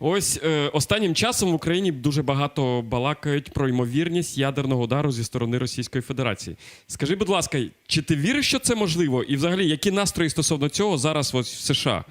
Ось е, останнім часом в Україні дуже багато балакають про ймовірність ядерного удару зі сторони Російської Федерації. Скажи, будь ласка, чи ти віриш, що це можливо? І взагалі, які настрої стосовно цього зараз ось в США?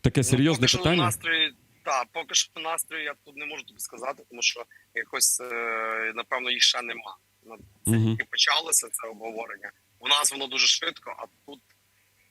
Таке серйозне поки Що питання. настрої, так, поки що настрої я тут не можу тобі сказати, тому що якось е, напевно їх ще нема. Ну, Це Мгм. тільки почалося це обговорення. У нас воно дуже швидко, а тут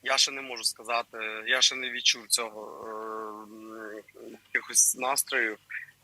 я ще не можу сказати. Я ще не відчув цього е, якихось настроїв.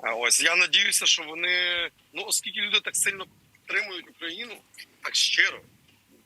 Е, Ось я надіюся, що вони ну оскільки люди так сильно підтримують Україну, так щиро.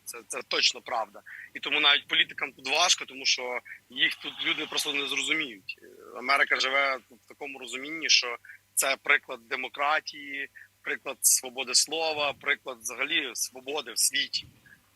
Це, це точно правда. І тому навіть політикам тут важко, тому що їх тут люди просто не зрозуміють. Америка живе в такому розумінні, що це приклад демократії, приклад свободи слова, приклад взагалі свободи в світі.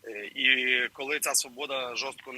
Е, І коли ця свобода жорстко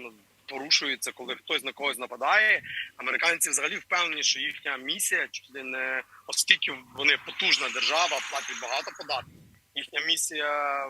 порушується, коли хтось на когось нападає, американці взагалі впевнені, що їхня місія чи не оскільки вони потужна держава, платять багато податків. Їхня місія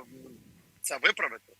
це виправити.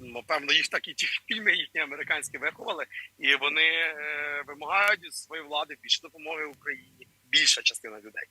Напевно, їх так і ті фільми їхні американські виховали, і вони е, вимагають від своєї влади більше допомоги Україні, більша частина людей.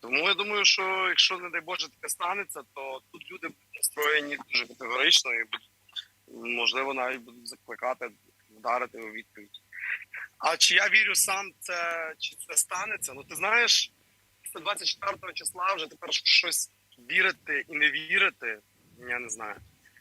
Тому я думаю, що якщо не дай Боже таке станеться, то тут люди будуть настроєні дуже категорично і будуть, можливо, навіть будуть закликати вдарити у відповідь. А чи я вірю сам, це чи це станеться? Ну ти знаєш, після 24 числа вже тепер щось вірити і не вірити, я не знаю.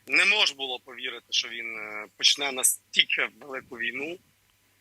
Не можна було повірити, що він е, почне настільки велику війну.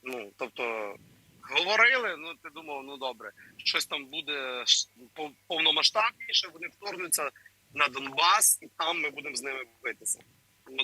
Ну тобто говорили, ну ти думав, ну добре, щось там буде повномасштабніше, вони вторгнуться на Донбас, і там ми будемо з ними битися.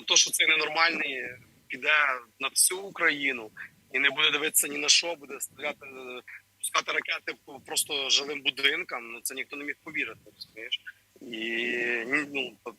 То, що цей ненормальний піде на всю Україну і не буде дивитися ні на що, буде стріляти, е, пускати ракети просто жилим будинкам. Ну це ніхто не міг повірити, розумієш? І ну то-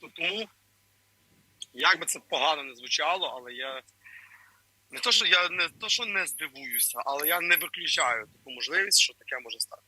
то- тому як би це погано не звучало, але я не то, що я не то, що не здивуюся, але я не виключаю таку можливість, що таке може стати.